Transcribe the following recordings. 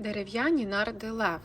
Дерев'яні нарди лев.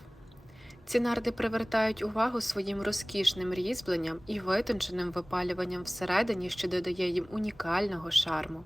Ці нарди привертають увагу своїм розкішним різьбленням і витонченим випалюванням всередині, що додає їм унікального шарму.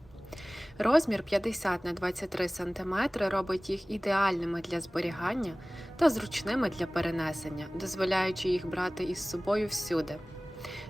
Розмір 50 на 23 см робить їх ідеальними для зберігання та зручними для перенесення, дозволяючи їх брати із собою всюди.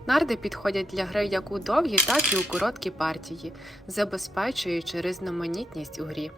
Нарди підходять для гри як у довгі, так і у короткі партії, забезпечуючи різноманітність у грі.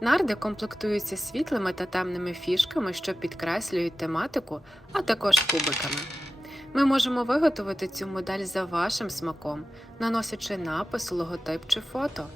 Нарди комплектуються світлими та темними фішками, що підкреслюють тематику, а також кубиками. Ми можемо виготовити цю модель за вашим смаком, наносячи напис, логотип чи фото.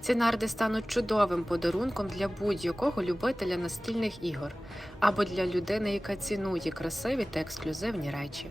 Ці нарди стануть чудовим подарунком для будь-якого любителя настільних ігор або для людини, яка цінує красиві та ексклюзивні речі.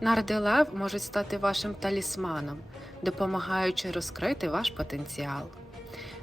Нарди Лев можуть стати вашим талісманом, допомагаючи розкрити ваш потенціал.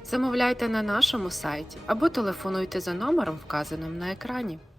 Замовляйте на нашому сайті або телефонуйте за номером, вказаним на екрані.